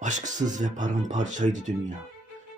Aşksız ve paramparçaydı dünya.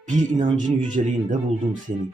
Bir inancın yüceliğinde buldum seni.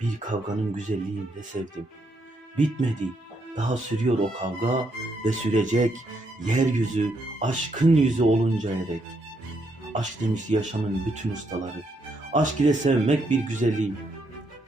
Bir kavganın güzelliğinde sevdim. Bitmedi, daha sürüyor o kavga ve sürecek. Yeryüzü aşkın yüzü oluncaya dek. Aşk demişti yaşamın bütün ustaları. Aşk ile sevmek bir güzelliğim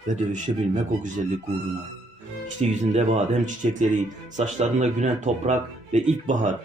ve dövüşebilmek o güzellik uğruna. İşte yüzünde badem çiçekleri, saçlarında gülen toprak ve ilkbahar.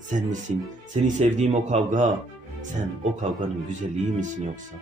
Sen misin? Seni sevdiğim o kavga. Sen o kavganın güzelliği misin yoksa?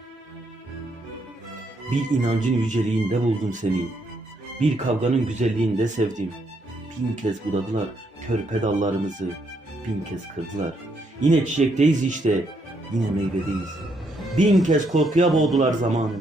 Bir inancın yüceliğinde buldum seni. Bir kavganın güzelliğinde sevdim. Bin kez budadılar körpe dallarımızı. Bin kez kırdılar. Yine çiçekteyiz işte. Yine meyvedeyiz. Bin kez korkuya boğdular zamanı.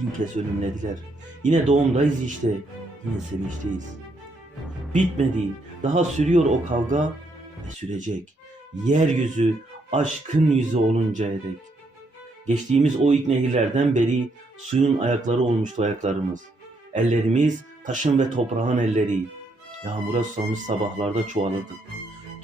Bin kez ölümlediler. Yine doğumdayız işte. Yine sevinçteyiz. Bitmedi. Daha sürüyor o kavga ve sürecek. Yeryüzü aşkın yüzü oluncaya dek. Geçtiğimiz o ilk nehirlerden beri suyun ayakları olmuştu ayaklarımız. Ellerimiz taşın ve toprağın elleri. Yağmura susamış sabahlarda çoğalırdık.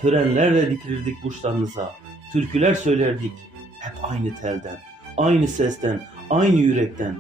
Törenlerle dikilirdik burçlarınıza. Türküler söylerdik. Hep aynı telden, aynı sesten, aynı yürekten.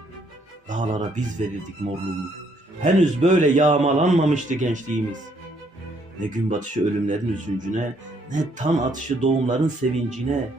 Dağlara biz verirdik morluğunu. Henüz böyle yağmalanmamıştı gençliğimiz. Ne gün batışı ölümlerin üzüncüne, ne tam atışı doğumların sevincine.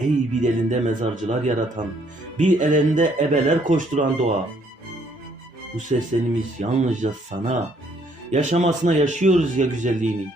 Ey bir elinde mezarcılar yaratan, bir elinde ebeler koşturan doğa. Bu seslenimiz yalnızca sana, yaşamasına yaşıyoruz ya güzelliğini.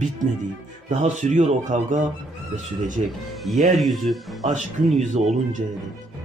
Bitmedi, daha sürüyor o kavga ve sürecek. Yeryüzü aşkın yüzü oluncaya dek.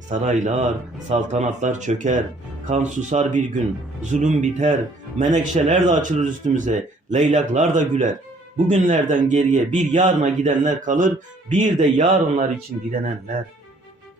Saraylar, saltanatlar çöker, kan susar bir gün, zulüm biter, menekşeler de açılır üstümüze, leylaklar da güler. Bugünlerden geriye bir yarına gidenler kalır, bir de yarınlar için dilenenler.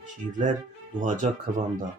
Şiirler doğacak kıvamda,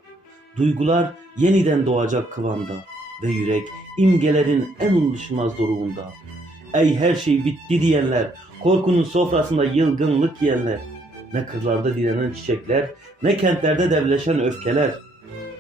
duygular yeniden doğacak kıvamda ve yürek imgelerin en unutulmaz doruğunda. Ey her şey bitti diyenler, korkunun sofrasında yılgınlık yiyenler, ne kırlarda dilenen çiçekler, ne kentlerde devleşen öfkeler.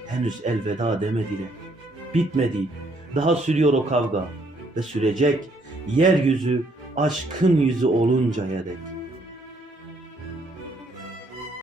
Henüz elveda demediler. Bitmedi. Daha sürüyor o kavga ve sürecek. Yeryüzü aşkın yüzü oluncaya dek.